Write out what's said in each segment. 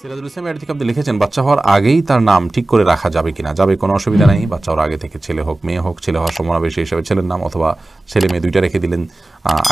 সিরাজুল ইসলাম এর থেকে আপনি লিখেছেন বাচ্চা হওয়ার আগেই তার নাম ঠিক করে রাখা যাবে কিনা যাবে কোনো অসুবিধা নেই বাচ্চা হওয়ার আগে থেকে ছেলে হোক মেয়ে হোক ছেলে হওয়ার সম্ভাবনা বেশি হিসাবে ছেলের নাম অথবা ছেলে মেয়ে দুইটা রেখে দিলেন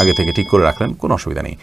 আগে থেকে ঠিক করে রাখলেন কোনো অসুবিধা নেই।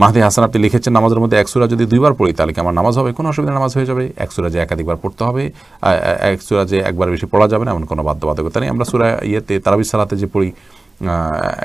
মাহদি হাসান আপনি লিখেছেন নামাজের মধ্যে একসুরা যদি দুইবার পড়ি তাহলে কি আমার নামাজ হবে? কোনো অসুবিধা নামাজ হয়ে যাবে। একসুরা যে একাধিকবার পড়তে হবে আহ, এক সুরা যে একবার বেশি পড়া যাবে না এমন কোনো বাধ্যবাধকতা নেই। আমরা সুরা ইয়েতে তারাবি সালাতে যে পড়ি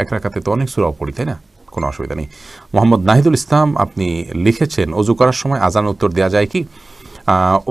এক রাখাতে তো অনেক সুরাও পড়ি তাই না? কোনো অসুবিধা নেই। মোহাম্মদ নাহিদুল ইসলাম, আপনি লিখেছেন, অজু করার সময় আজান উত্তর দেওয়া যায় কি?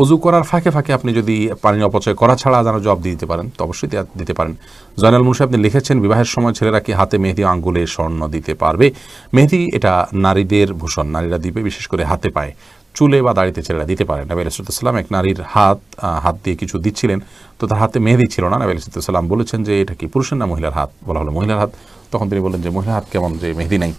অজু করার ফাঁকে ফাঁকে আপনি যদি পানি অপচয় করা ছাড়া আজানের জবাব দিতে পারেন, তো অবশ্যই দিতে পারেন। জয়নাল মুন্সি, আপনি লিখেছেন, বিবাহের সময় ছেলেরা কি হাতে মেহেদি আঙ্গুলে স্বর্ণ দিতে পারবে? মেহেদি এটা নারীদের ভূষণ, নারীরা দিবে, বিশেষ করে হাতে পায়। চুলে বা দাড়িতে ছেলেরা দিতে পারে। নবী আলাইসাল্লাম এক নারীর হাত হাত দিয়ে কিছু দিচ্ছিলেন, তো তার হাতে মেহেদি ছিল না। নবী আলাইসাল্লাম বলেছেন যে, এটা কি পুরুষের না মহিলার হাত? বলা হলো মহিলার হাত। তখন তিনি বললেন যে, মহিলা, হাত কেমন যে মেহেদি নাই?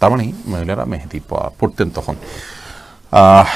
তার মানে মহিলারা মেহেদি পড়তেন তখন।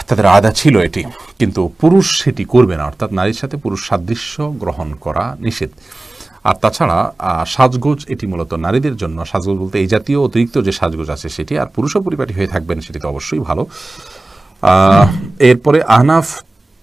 তাদের আদা ছিল এটি, কিন্তু পুরুষ সেটি করবে না, অর্থাৎ নারীর সাথে পুরুষ সাদৃশ্য গ্রহণ করা নিষেধ। আর তাছাড়া সাজগোজ এটি মূলত নারীদের জন্য। সাজগোজ বলতে এই জাতীয় অতিরিক্ত যে সাজগোজ আছে সেটি, আর পুরুষও পরিপাটি হয়ে থাকবেন সেটি তো অবশ্যই ভালো। এরপরে আহনাফ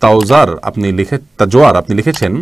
তাওজার, আপনি লিখে, তাজোয়ার, আপনি লিখেছেন,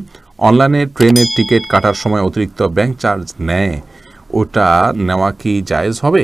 অনলাইনে ট্রেনের টিকিট কাটার সময় অতিরিক্ত ব্যাংক চার্জ নেয়। ওটা নেওয়া কি জায়েজ হবে?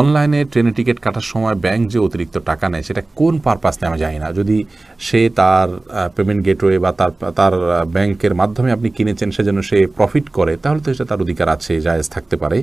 অনলাইনে ট্রেনের টিকিট কাটার সময় ব্যাংক যে অতিরিক্ত টাকা নেয়, সেটা কোন পারপাস নেওয়া যায় না। যদি সে তার পেমেন্ট গেটওয়ে বা তার তার ব্যাংকের মাধ্যমে আপনি কিনেছেন সেজন্য সে প্রফিট করে, তাহলে তো সেটা তার অধিকার আছে, জায়েজ থাকতে পারে।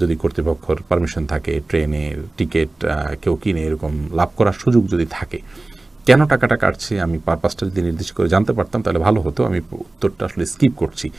যদি কর্তৃপক্ষর পারমিশন থাকে, ট্রেনের টিকিট কেউ কিনে এরকম লাভ করার সুযোগ যদি থাকে। কেন টাকাটা কাটছে? আমি পারপাসটা যদি নির্দিষ্ট করে জানতে পারতাম, তাহলে ভালো হতো। আমি উত্তরটা আসলে স্কিপ করছি।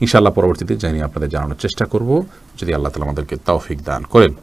ইনশাআল্লাহ পরবর্তীতে জানিয়ে আপনাদের জানানোর চেষ্টা করব। যদি আল্লাহ তালা আমাদেরকে তৌফিক দান করেন।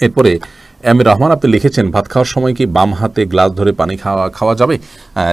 এরপরে, এম রহমান, আপনি লিখেছেন, ভাত খাওয়ার সময় কি বাম হাতে গ্লাস ধরে পানি খাওয়া খাওয়া যাবে?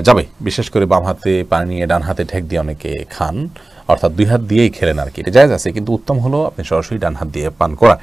যাবে। বিশেষ করে বাম হাতে পানি নিয়ে ডান হাতে ঠেক দিয়ে অনেকে খান। অর্থাৎ দুই হাত দিয়েই খেলেন আর কি। জায়জ আছে কিন্তু উত্তম হলো আপনি সরাসরি ডান হাত দিয়ে পান করা।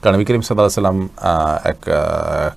কারণ নবী করিম সাল্লাহ সাল্লাম এক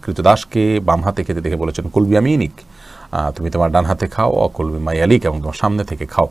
কৃতদাসকে বাম হাতে খেতে দেখে বলেছেন কুলবি আমিনিক আহ, তুমি তোমার ডান হাতে খাও অকুলবি মাইয়ালিক এবং তোমার সামনে থেকে খাও।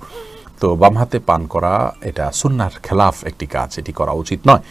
তো বাম হাতে পান করা এটা সুন্নার খেলাফ একটি কাজ এটি করা উচিত নয়।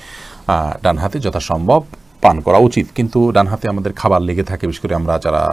ডান হাতে যথাসম্ভব পান করা উচিত। কিন্তু ডান হাতে আমাদের খাবার লেগে থাকে বিশেষ করে আমরা যারা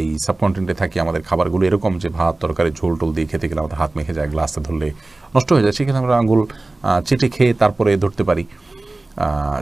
এই সাবকন্টিনেন্টে থাকি আমাদের খাবারগুলো এরকম যে ভাত তরকারি ঝোল টোল দিয়ে খেতে গেলে আমাদের হাত মেখে যায় গ্লাসে ধরলে নষ্ট হয়ে যায় সেখানে আমরা আঙুল চেটে খেয়ে তারপরে ধরতে পারি।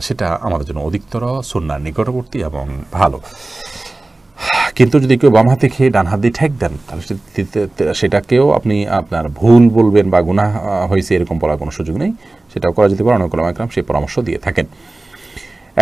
সেটা আমাদের জন্য অধিকতর সুন্নার নিকটবর্তী এবং ভালো। কিন্তু যদি কেউ বাম হাতে খেয়ে ডান হাত দিয়ে ঠেক দেন তাহলে সেটাকেও আপনি আপনার ভুল বলবেন বা আহ, হয়েছে এরকম বলার কোনো সুযোগ নেই। সেটাও করা যেতে পারে অনেক একরাম সেই পরামর্শ দিয়ে থাকেন।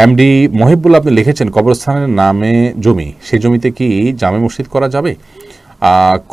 এমডি মহিবুল আপনি লিখেছেন কবরস্থানের নামে জমি, সেই জমিতে কি জামে মসজিদ করা যাবে?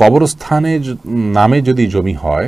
কবরস্থানের নামে যদি জমি হয়,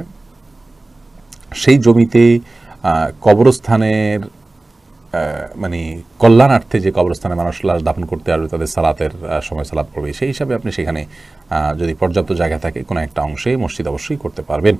সেই জমিতে কবরস্থানের মানে কল্যাণার্থে যে কবরস্থানে মানুষ লাশ দাফন করতে আসবে, তাদের সালাতের সময় সালাত পড়বে, সেই হিসাবে আপনি সেখানে যদি পর্যাপ্ত জায়গা থাকে, কোনো একটা অংশে মসজিদ অবশ্যই করতে পারবেন।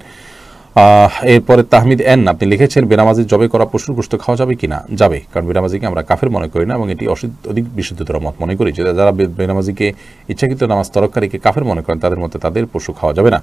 এরপরে তাহমিদ এন, আপনি লিখেছেন বেনামাজি জবে করা পশুর গোস্ত খাওয়া যাবে কিনা? যাবে, কারণ বেনামাজিকে আমরা কাফের মনে করি না এবং এটি অধিক বিশুদ্ধতর মত মনে করি যারা বেনামাজিকে ইচ্ছাকৃত নামাজ তরকারিকে কাফের মনে করেন, তাদের মধ্যে তাদের পশু খাওয়া যাবে না।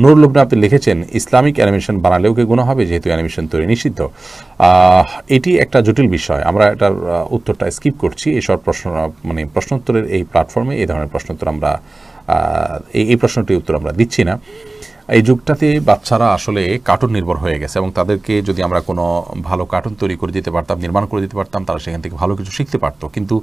নুরুল লুবনা, আপনি লিখেছেন, ইসলামিক অ্যানিমেশন বানালেও কি গুণা হবে? যেহেতু অ্যানিমেশন তৈরি নিষিদ্ধ। এটি একটা জটিল বিষয়। আমরা এটার উত্তরটা স্কিপ করছি। এসব প্রশ্ন মানে প্রশ্নোত্তরের এই প্ল্যাটফর্মে এই ধরনের প্রশ্নোত্তর আমরা এই প্রশ্নটির উত্তর আমরা দিচ্ছি না। এই যুগটাতে বাচ্চারা আসলে কার্টুন নির্ভর হয়ে গেছে এবং তাদেরকে যদি আমরা কোনো ভালো কার্টুন তৈরি করে দিতে পারতাম, নির্মাণ করে দিতে পারতাম, তারা সেখান থেকে ভালো কিছু শিখতে পারতো। কিন্তু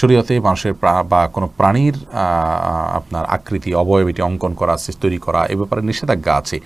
শরীয়তে মানুষের বা কোনো প্রাণীর আপনার আকৃতি অবয়ব এটি অঙ্কন করা তৈরি করা, এ ব্যাপারে নিষেধাজ্ঞা আছে।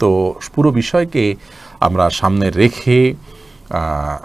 তো পুরো বিষয়কে আমরা সামনে রেখে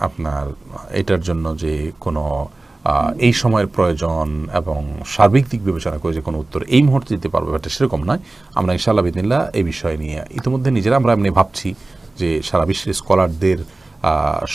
আপনার এটার জন্য যে কোনো এই সময়ের প্রয়োজন এবং সার্বিক দিক বিবেচনা করে যে কোনো উত্তর এই মুহূর্তে দিতে পারব, ব্যাপারটা সেরকম নয়। আমরা ইনশাআল্লাহ বিদিল্লা এই বিষয় নিয়ে ইতিমধ্যে নিজেরা আমরা এমনি ভাবছি যে সারা বিশ্বের স্কলারদের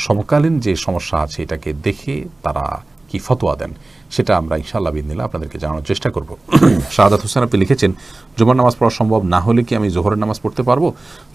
সমকালীন যে সমস্যা আছে এটাকে দেখে তারা কি ফতোয়া দেন। সেটা আমরা ইনশাআল্লাহ বিদিল্লা আপনাদেরকে জানানোর চেষ্টা করব। শাহাদাত হোসেন আপনি লিখেছেন, জুমার নামাজ পড়া সম্ভব না হলে কি আমি জোহরের নামাজ পড়তে পারব?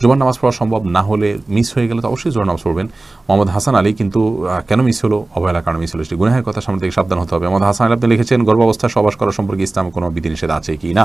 জুমার নামাজ পড়া সম্ভব না হলে মিস হয়ে গেলে তো অবশ্যই জোহর নামাজ পড়বেন। মোহাম্মদ হাসান আলী কিন্তু কেন মিস হলো? অবহেলা কারণে মিস হলো। সেটি গুনাহের কথা সামনে থেকে সাবধান হতে হবে। মোহাম্মদ হাসান আলী আপনি লিখেছেন, গর্ভাবস্থায় সহবাস করা সম্পর্কে ইসলামে কোনো বিধিনিষেধ আছে কি না?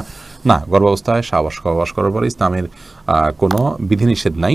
না, গর্ভাবস্থায় সহবাস সহবাস করার পরে ইসলামের কোনো বিধিনিষেধ নাই।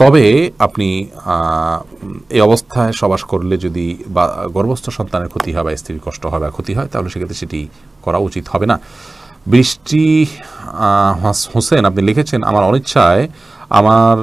তবে আপনি এই অবস্থায় সবাস করলে যদি বা, গর্ভস্থ সন্তানের ক্ষতি হয় বা স্ত্রীর কষ্ট হয় বা ক্ষতি হয়, তাহলে সেক্ষেত্রে সেটি করা উচিত হবে না। বৃষ্টি হোসেন আপনি লিখেছেন, আমার অনিচ্ছায় আমার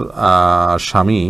স্বামী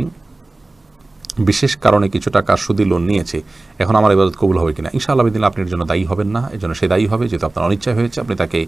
বিশেষ কারণে কিছু টাকা সুদি লোন নিয়েছে। এখন আমার ইবাদত কবুল হবে কিনা? ইনশাআল্লাহ দিন আপনি এর জন্য দায়ী হবেন না এই জন্য সে দায়ী হবে, যেহেতু আপনার অনিচ্ছায় হয়েছে। আপনি তাকে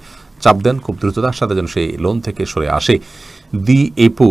চাপ দেন, খুব দ্রুততার সাথে যেন সেই লোন থেকে সরে আসে। দি এপু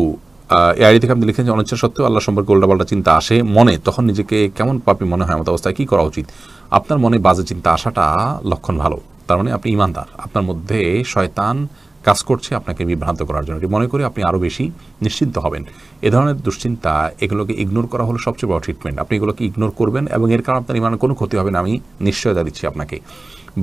এআই থেকে আপনি লিখেন যে অনিচ্ছা সত্ত্বেও আল্লাহ সম্পর্কে উল্টাপাল্টা চিন্তা আসে মনে, তখন নিজেকে কেমন পাপি মনে হয় এমন অবস্থায় কী করা উচিত? আপনার মনে বাজে চিন্তা আসাটা লক্ষণ ভালো। তার মানে আপনি ইমানদার। আপনার মধ্যে শয়তান কাজ করছে আপনাকে বিভ্রান্ত করার জন্য। মনে করে আপনি আরও বেশি নিশ্চিন্ত হবেন। এ ধরনের দুশ্চিন্তা এগুলোকে ইগনোর করা হলো সবচেয়ে বড় ট্রিটমেন্ট আপনি এগুলোকে ইগনোর করবেন এবং এর কারণে আপনার ইমানের কোনো ক্ষতি হবে না। আমি নিশ্চয়তা দিচ্ছি আপনাকে।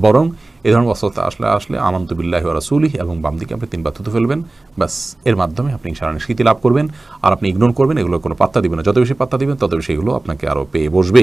বরং এ ধরনের অবস্থা আসলে আসলে আমন্ত বিল্লাহ রাসুলি এবং বাম দিকে আপনি তিনবার থুতু ফেলবেন, ব্যাস, এর মাধ্যমে আপনি সারা স্মৃতি লাভ করবেন। আর আপনি ইগনোর করবেন, এগুলোর কোনো পাত্তা দিবেন না। যত বেশি পাত্তা দিবেন, তত বেশি এগুলো আপনাকে আরও পেয়ে বসবে।